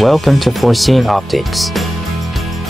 Welcome to Foreseen Optics.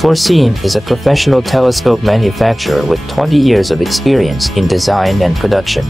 Foreseen is a professional telescope manufacturer with 20 years of experience in design and production.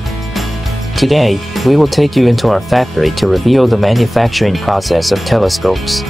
Today, we will take you into our factory to reveal the manufacturing process of telescopes.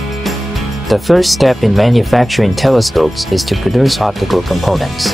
The first step in manufacturing telescopes is to produce optical components.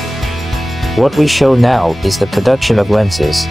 What we show now is the production of lenses.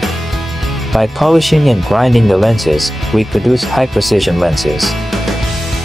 By polishing and grinding the lenses, we produce high-precision lenses.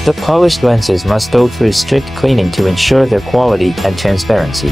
The polished lenses must go through strict cleaning to ensure their quality and transparency.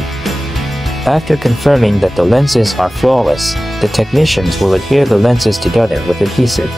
After confirming that the lenses are flawless, the technicians will adhere the lenses together with adhesive.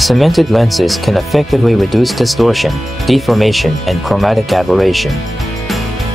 Cemented lenses can effectively reduce distortion, deformation, and chromatic aberration.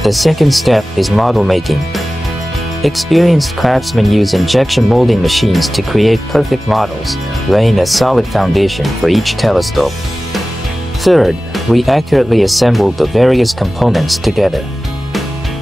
The second step is model making. Experienced craftsmen use injection molding machines to create perfect models, laying a solid foundation for each telescope. Third, we accurately assemble the various components together.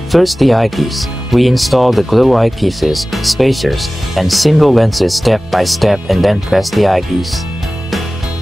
First the eyepiece, we install the glue eyepieces, spacers, and single lenses step by step and then press the eyepiece.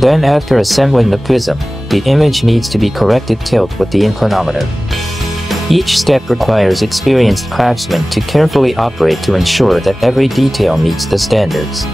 Then after assembling the prism, the image needs to be corrected tilt with the inclinometer. Each step requires experienced craftsmen to carefully operate to ensure that every detail meets the standards.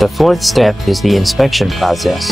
The fourth step is the inspection process.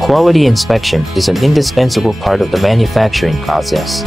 Quality inspection is an indispensable part of the manufacturing process.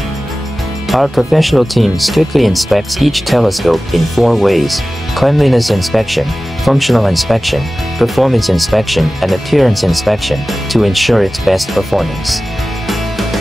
Our professional team strictly inspects each telescope in four ways, cleanliness inspection, functional inspection, performance inspection, and appearance inspection, to ensure its best performance.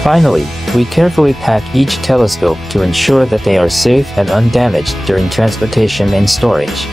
Finally, we carefully pack each telescope to ensure that they are safe and undamaged during transportation and storage.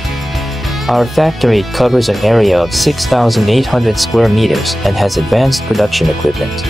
Our factory covers an area of 6,800 square meters and has advanced production equipment.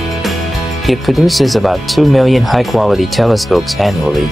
It produces about 2 million high-quality telescopes annually.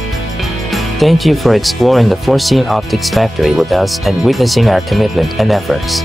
Thank you for exploring the Foreseen Optics factory with us and witnessing our commitment and efforts.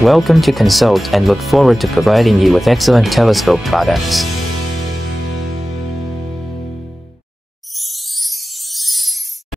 Welcome to Consult and look forward to providing you with excellent telescope products.